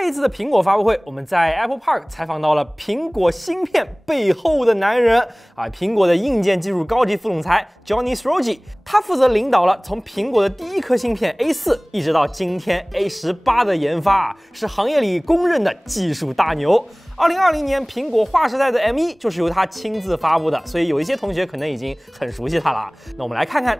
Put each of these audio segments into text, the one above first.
这一次的苹果发布会，我们在 Apple Park 采访到了苹果芯片背后的男人啊，苹果的硬件技术高级副总裁 Johnny Sroji，他负责领导了从苹果的第一颗芯片 A4 一直到今天 A18 的研发，是行业里公认的技术大牛。二零二零年苹果划时代的 M1 就是由他亲自发布的，所以有一些同学可能已经很熟悉他了。那我们来看看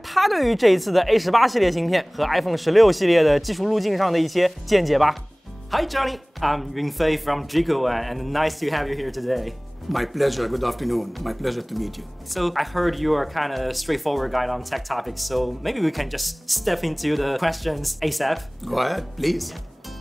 他对于这一次的 A18 系列芯片和 iPhone 十六系列的技术路径上的一些见解吧。Hi, Johny. I'm Yunfei from Jigo, and nice to have you here today. My pleasure. Good afternoon. My pleasure to meet you. So I heard you are kind of straightforward guy on tech topics, so maybe we can just step into the questions ASAP. Go ahead, please.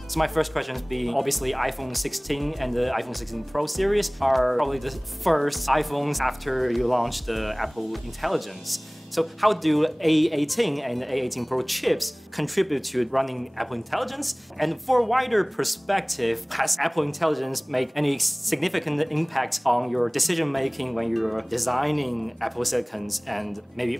So my first question is being obviously iPhone 16 and the iPhone 16 Pro series are probably the first iPhones after you launched the Apple Intelligence. So how do A18 and A18 Pro chips contribute to running Apple Intelligence? And for a wider perspective, has Apple Intelligence make any significant impact on your decision making when you're designing Apple silicons and maybe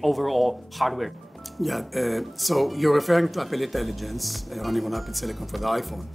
overall hardware? Yeah, uh, so you're referring to Apple Intelligence uh, running on Apple Silicon for the iPhone.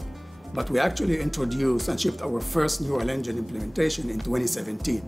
But we actually introduced and shipped our first neural engine implementation in 2017.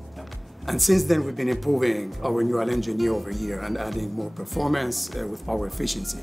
And since then, we've been improving our neural engine year over year and adding more performance uh, with power efficiency.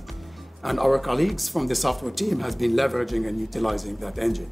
And our colleagues from the software team has been leveraging and utilizing that engine.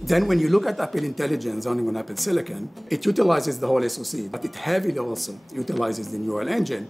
Then when you look at Apple Intelligence running on Apple Silicon, it utilizes the whole SoC, but it heavily also utilizes the neural engine,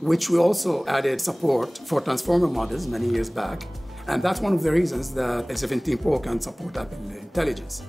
which we also added support for transformer models many years back. And that's one of the reasons that A17 Pro can support Apple Intelligence.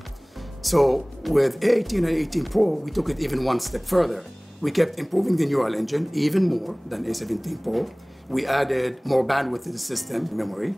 So with A18 and A18 Pro, we took it even one step further. We kept improving the neural engine even more than A17 Pro. We added more bandwidth to the system, memory,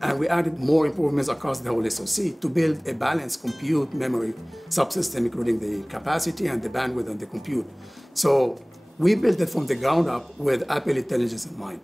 and we added more improvements across the whole SoC to build a balanced compute memory subsystem, including the capacity and the bandwidth and the compute. So we built it from the ground up with Apple Intelligence in mind.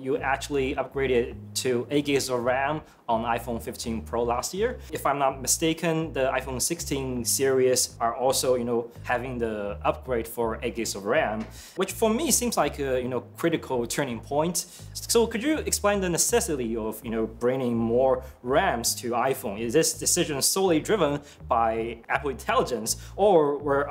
You actually upgraded to 8 gigs of RAM on iPhone 15 Pro last year. If I'm not mistaken, the iPhone 16 series are also, you know, having the upgrade for 8 gigs of RAM, which for me seems like a, you know, critical turning point. So could you explain the necessity of, you know, bringing more RAMs to iPhone? Is this decision solely driven by Apple Intelligence or were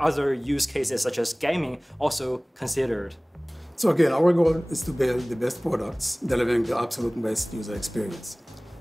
other use cases such as gaming also considered? So again, our goal is to build the best products, delivering the absolute best user experience.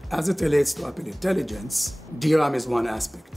As it relates to Apple Intelligence, DRAM is one aspect.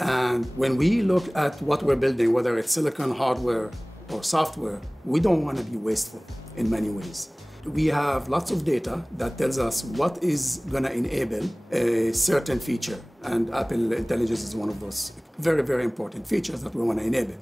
And when we look at what we're building, whether it's silicon hardware or software, we don't want to be wasteful in many ways. We have lots of data that tells us what is going to enable a certain feature. And Apple Intelligence is one of those very, very important features that we want to enable.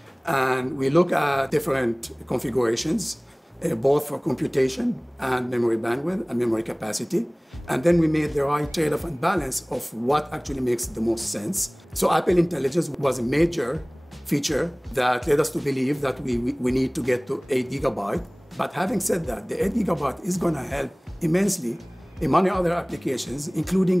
And we look at different configurations, uh, both for computation and memory bandwidth and memory capacity. And then we made the right trade-off and balance of what actually makes the most sense. So Apple Intelligence was a major feature that led us to believe that we, we, we need to get to 8 gigabyte. But having said that, the 8 gigabyte is going to help immensely in many other applications, including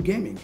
gaming.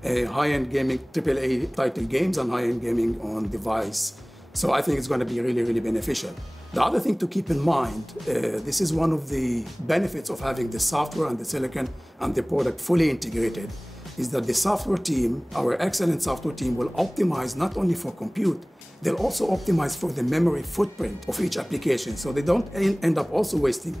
Uh, high-end gaming, AAA title games and high-end gaming on device so I think it's going to be really, really beneficial. The other thing to keep in mind, uh, this is one of the benefits of having the software and the silicon and the product fully integrated, is that the software team, our excellent software team, will optimize not only for compute, they'll also optimize for the memory footprint of each application, so they don't end up also wasting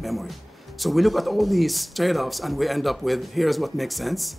memory. So we look at all these trade-offs and we end up with, here's what makes sense,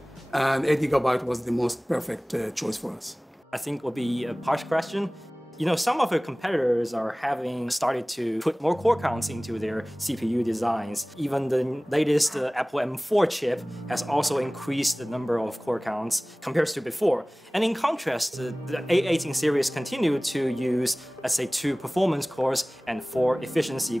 and 8 gigabyte was the most perfect uh, choice for us. I think will be a harsh question. You know, some of the competitors are having started to put more core counts into their CPU designs. Even the latest uh, Apple M4 chip has also increased the number of core counts compared to before. And in contrast, uh, the A18 series continue to use, let's say, two performance cores and four efficiency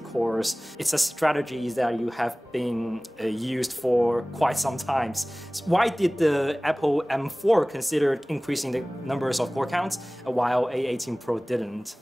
cores. It's a strategy that you have been uh, used for quite some time. So why did the Apple M4 consider increasing the numbers of core counts while A18 Pro didn't?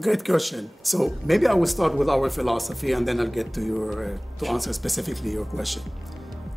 Great question. So maybe I will start with our philosophy and then I'll get to your uh, to answer specifically your question.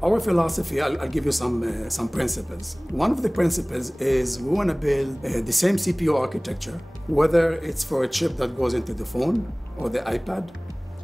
Our philosophy, I'll, I'll give you some uh, some principles. One of the principles is we want to build uh, the same CPU architecture, whether it's for a chip that goes into the phone or the iPad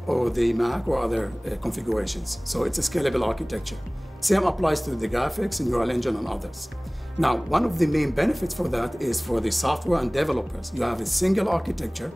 or the Mac or other uh, configurations. So it's a scalable architecture. Same applies to the graphics, and neural engine, and others. Now, one of the main benefits for that is for the software and developers. You have a single architecture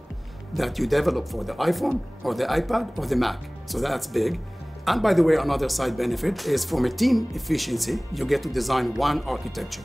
that you develop for the iPhone or the iPad or the Mac. So that's big. And by the way, another side benefit is from a team efficiency, you get to design one architecture.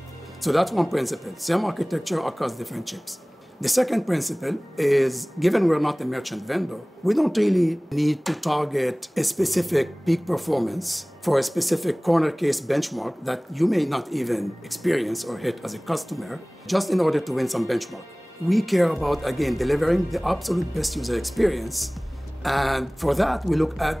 So that's one principle, same architecture across different chips. The second principle is given we're not a merchant vendor, we don't really need to target a specific peak performance for a specific corner case benchmark that you may not even experience or hit as a customer just in order to win some benchmark. We care about, again, delivering the absolute best user experience. And for that, we look at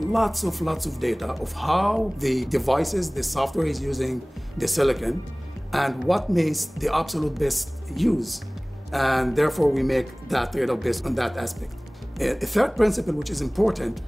lots of lots of data of how the devices, the software is using the silicon, and what makes the absolute best use and therefore we make that trade-off based on that aspect. A third principle, which is important,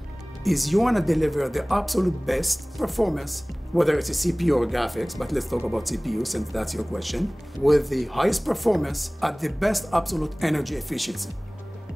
is you want to deliver the absolute best performance, whether it's a CPU or graphics, but let's talk about CPU since that's your question, with the highest performance at the best absolute energy efficiency.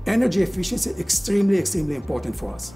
Energy efficiency extremely, extremely important for us.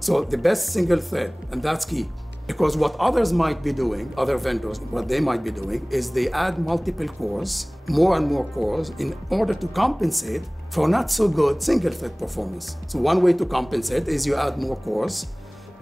So the best single thread, and that's key. Because what others might be doing, other vendors, what they might be doing is they add multiple cores, more and more cores, in order to compensate for not so good single thread performance. So one way to compensate is you add more cores,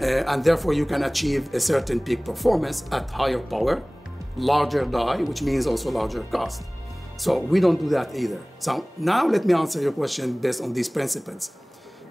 uh, and therefore you can achieve a certain peak performance at higher power, larger die, which means also larger cost. So we don't do that either. So now let me answer your question based on these principles.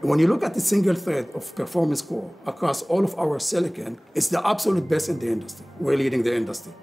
When you look at the single thread of performance core across all of our silicon, it's the absolute best in the industry. We're leading the industry.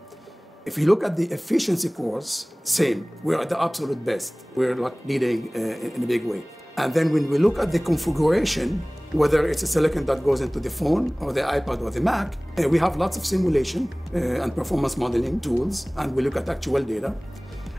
If you look at the efficiency cores, same. We're at the absolute best. We're like leading uh, in a big way. And then when we look at the configuration, whether it's a silicon that goes into the phone or the iPad or the Mac, uh, we have lots of simulation uh, and performance modeling tools, and we look at actual data.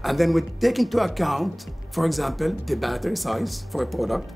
And then we take into account, for example, the battery size for a product,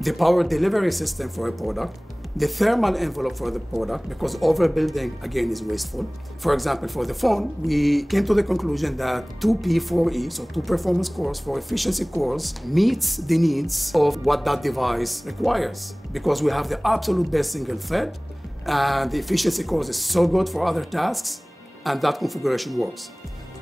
the power delivery system for a product, the thermal envelope for the product, because overbuilding, again, is wasteful. For example, for the phone, we came to the conclusion that 2P4E, so two performance cores for efficiency cores, meets the needs of what that device requires, because we have the absolute best single thread, and the efficiency cores is so good for other tasks, and that configuration works.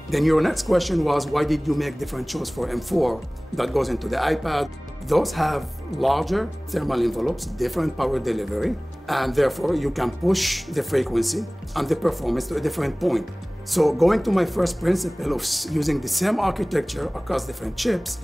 Then your next question was, why did you make different choices for M4 that goes into the iPad? Those have larger thermal envelopes, different power delivery, and therefore you can push the frequency and the performance to a different point. So going to my first principle of using the same architecture across different chips,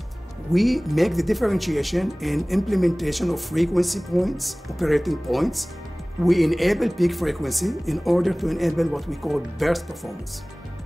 we make the differentiation in implementation of frequency points, operating points. We enable peak frequency in order to enable what we call burst performance,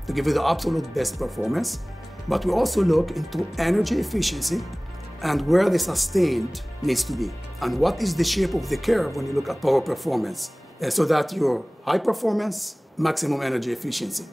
to give you the absolute best performance. But we also look into energy efficiency and where the sustained needs to be. And what is the shape of the curve when you look at power performance uh, so that your high performance, maximum energy efficiency.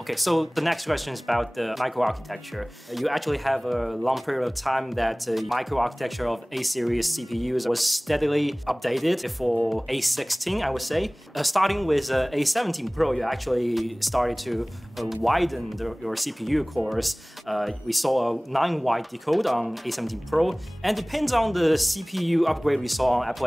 Okay, so the next question is about the microarchitecture. You actually have a long period of time that the microarchitecture of A-series CPUs was steadily updated for A16, I would say. Uh, starting with uh, A17 Pro, you actually started to uh, widen the, your CPU cores. Uh, we saw a 9-wide decode on A17 Pro, and depends on the CPU upgrade we saw on Apple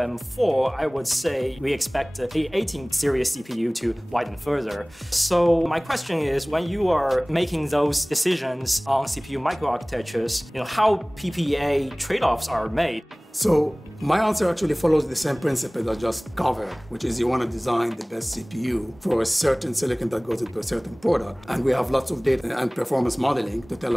M4, I would say we expect the A18 series CPU to widen further. So my question is, is when you are making those decisions on CPU microarchitectures, you know, how PPA trade-offs are made. So my answer actually follows the same principle that I just covered, which is you want to design the best CPU for a certain silicon that goes into a certain product. And we have lots of data and performance modeling to tell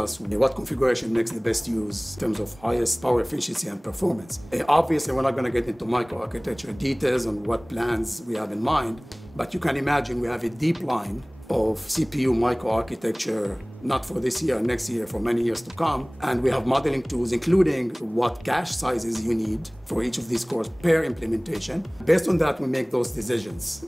us what configuration makes the best use in terms of highest power efficiency and performance. Obviously, we're not going to get into microarchitecture details on what plans we have in mind, but you can imagine we have a deep line of CPU microarchitecture, not for this year, next year, for many years to come. And we have modeling tools, including what cache sizes you need for each of these cores per implementation. Based on that, we make those decisions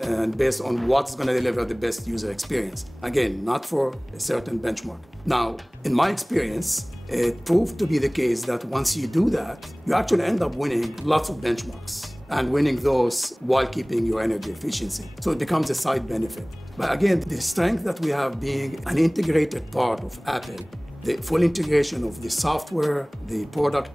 and based on what's going to deliver the best user experience. Again, not for a certain benchmark. Now, in my experience, it proved to be the case that once you do that, you actually end up winning lots of benchmarks and winning those while keeping your energy efficiency. So it becomes a side benefit. But again, the strength that we have being an integrated part of Apple the full integration of the software, the product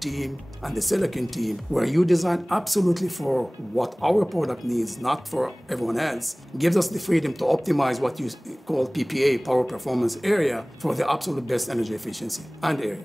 team, and the silicon team, where you design absolutely for what our product needs, not for everyone else, gives us the freedom to optimize what you call PPA, power performance area, for the absolute best energy efficiency and area.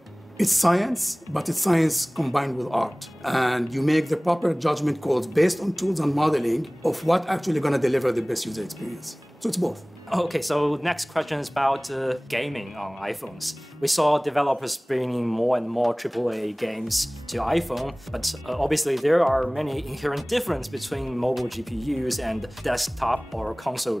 It's science, but it's science combined with art. And you make the proper judgment calls based on tools and modeling of what actually going to deliver the best user experience. So it's both. Okay, so next question is about uh, gaming on iPhones. We saw developers bringing more and more AAA games to iPhone, but uh, obviously there are many inherent differences between mobile GPUs and desktop or console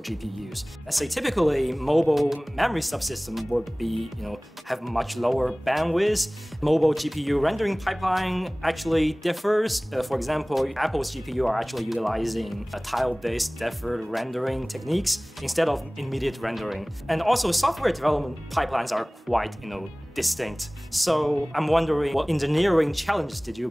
GPUs. Let's say typically mobile memory subsystem would be, you know, have much lower bandwidth. Mobile GPU rendering pipeline actually differs. Uh, for example, Apple's GPU are actually utilizing tile-based deferred rendering techniques instead of immediate rendering. And also software development pipelines are quite, you know, distinct. So I'm wondering what engineering challenges did you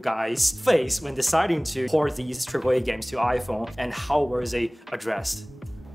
guys face when deciding to port these AAA games to iPhone and how were they addressed?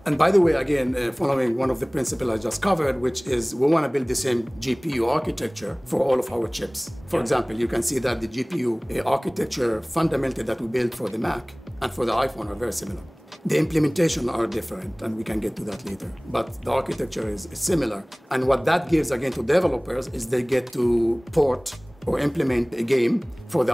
And by the way, again, uh, following one of the principles I just covered, which is we want to build the same GPU architecture for all of our chips. For yeah. example, you can see that the GPU uh, architecture fundamentally that we built for the Mac and for the iPhone are very similar. The implementation are different, and we can get to that later. But the architecture is, is similar. And what that gives, again, to developers is they get to port or implement a game for the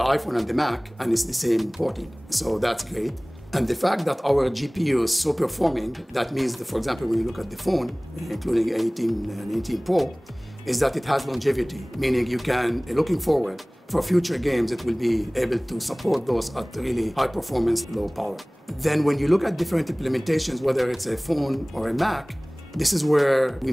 iPhone and the Mac, and it's the same porting. So that's great. And the fact that our GPU is so performing, that means that, for example, when you look at the phone, including 18 and 18 Pro, is that it has longevity, meaning you can, looking forward, for future games, it will be able to support those at really high performance, low power. Then when you look at different implementations, whether it's a phone or a Mac, this is where we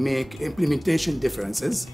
make implementation differences.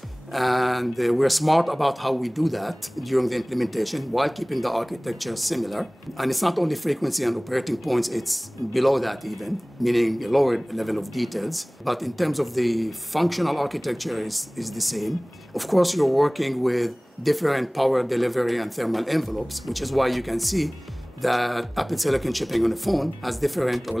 And uh, we're smart about how we do that during the implementation while keeping the architecture similar. And it's not only frequency and operating points, it's below that even, meaning a lower level of details. But in terms of the functional architecture is, is the same. Of course, you're working with different power delivery and thermal envelopes, which is why you can see that Apple Silicon chipping on a phone has different or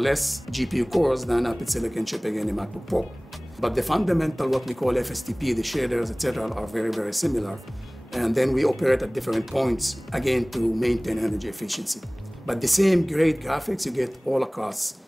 less GPU cores than Apple Silicon chipping in a MacBook Pro. But the fundamental, what we call FSTP, the shaders, etc., are very, very similar. And then we operate at different points, again, to maintain energy efficiency. But the same great graphics you get all across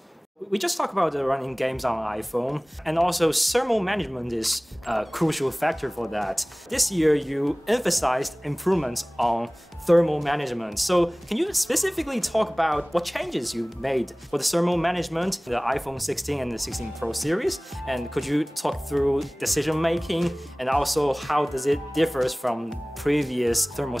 we just talked about running games on iPhone, and also thermal management is a crucial factor for that. This year, you emphasized improvements on thermal management. So can you specifically talk about what changes you made for the thermal management, the iPhone 16 and the 16 Pro series? And could you talk through decision making and also how does it differs from previous thermal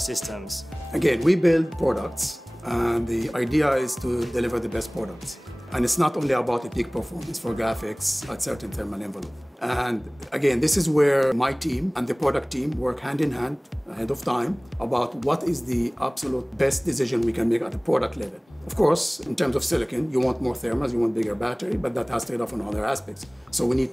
systems? Again, we build products and the idea is to deliver the best products. And it's not only about the peak performance for graphics at certain thermal envelope. And again, this is where my team and the product team work hand in hand ahead of time about what is the absolute best decision we can make at the product level. Of course, in terms of silicon, you want more thermals, you want bigger battery, but that has trade-off on other aspects. So we need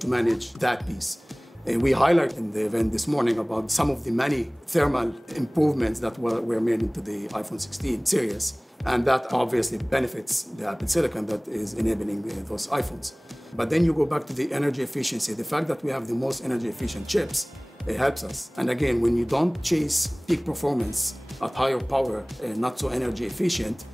to manage that piece. And we highlighted in the event this morning about some of the many thermal improvements that were made into the iPhone 16 series. And that obviously benefits the Apple Silicon that is enabling uh, those iPhones. But then you go back to the energy efficiency. The fact that we have the most energy efficient chips, it helps us. And again, when you don't chase peak performance at higher power and not so energy efficient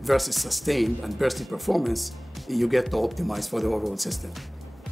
versus sustained and bursty performance, you get to optimize for the overall system.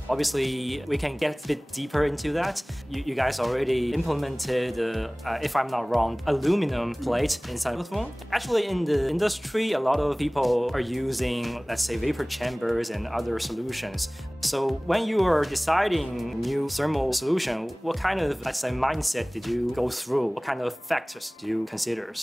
Obviously, we can get a bit deeper into that. You, you guys already implemented, uh, uh, if I'm not wrong, aluminum plate inside the phone. Actually, in the industry, a lot of people are using, let's say, vapor chambers and other solutions. So when you are deciding new thermal solution, what kind of, let's say, mindset did you go through? What kind of factors do you consider?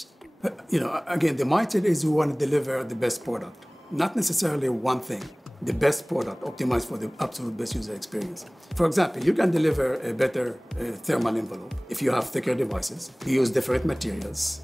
You know, again, the mindset is we want to deliver the best product, not necessarily one thing the best product optimized for the absolute best user experience. For example, you can deliver a better uh, thermal envelope if you have thicker devices, you use different materials.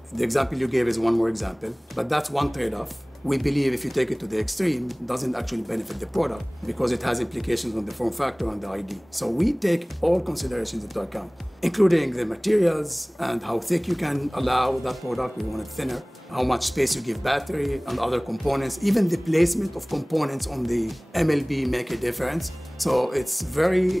The example you gave is one more example, but that's one trade-off. We believe if you take it to the extreme, doesn't actually benefit the product because it has implications on the form factor and the ID. So we take all considerations into account, including the materials and how thick you can allow that product. We want it thinner, how much space you give battery and other components. Even the placement of components on the MLB make a difference. So it's very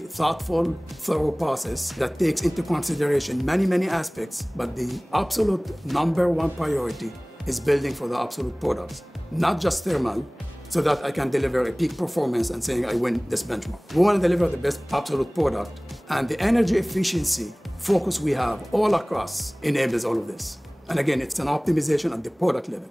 thoughtful, thorough process that takes into consideration many, many aspects, but the absolute number one priority is building for the absolute products not just thermal, so that I can deliver a peak performance and saying I win this benchmark. We want to deliver the best absolute product, and the energy efficiency focus we have all across enables all of this. And again, it's an optimization at the product level.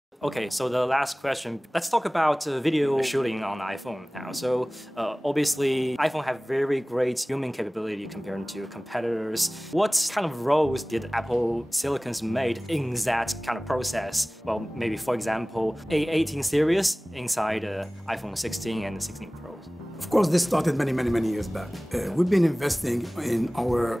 Okay, so the last question. Let's talk about uh, video shooting on iPhone now. So uh, obviously, iPhone have very great zooming capability compared to competitors. What kind of roles did Apple Silicons made in that kind of process? Well, maybe for example, A18 series inside uh, iPhone 16 and 16 Pro. Of course, this started many, many, many years back. Uh, we've been investing in our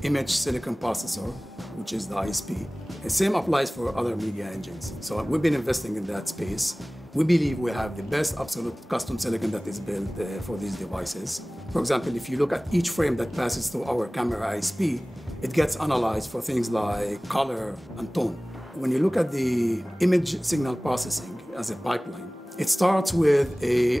image silicon processor, which is the ISP. The same applies for other media engines. So we've been investing in that space. We believe we have the best absolute custom silicon that is built uh, for these devices. For example, if you look at each frame that passes through our camera ISP, it gets analyzed for things like color and tone. When you look at the image signal processing as a pipeline, it starts with a,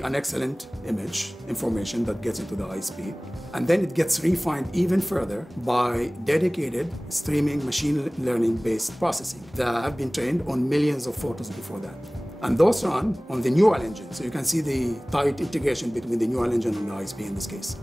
an excellent image information that gets into the ISP, and then it gets refined even further by dedicated streaming machine learning based processing that have been trained on millions of photos before that. And those run on the neural engine. So you can see the tight integration between the neural engine and the ISP in this case.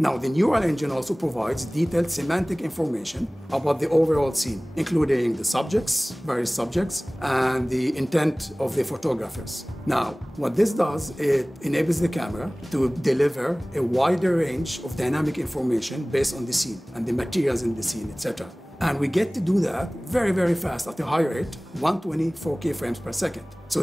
Now, the neural engine also provides detailed semantic information about the overall scene, including the subjects, various subjects, and the intent of the photographers. Now, what this does, it enables the camera to deliver a wider range of dynamic information based on the scene and the materials in the scene, etc. And we get to do that very, very fast at a high rate, 120 4K frames per second. So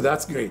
that's great.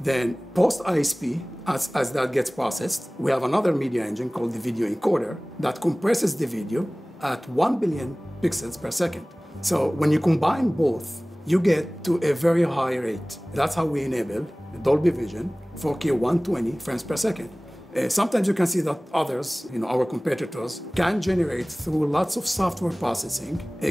Then post ISP, as, as that gets processed, we have another media engine called the video encoder that compresses the video at 1 billion pixels per second. So when you combine both, you get to a very high rate. That's how we enable Dolby Vision 4K 120 frames per second. Uh, sometimes you can see that others, you know, our competitors, can generate through lots of software processing a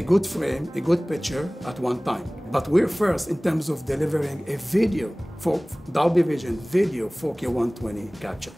good frame, a good picture at one time. But we're first in terms of delivering a video for Dolby Vision video 4K 120 capture.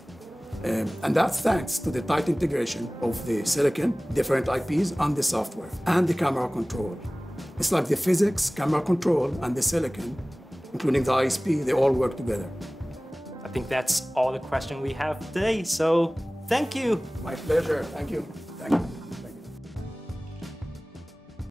Um, and that's thanks to the tight integration of the silicon, different IPs, and the software, and the camera control. It's like the physics, camera control, and the silicon, including the ISP, they all work together. I think that's all the question we have today. So thank you. My pleasure. Thank you. Thank you.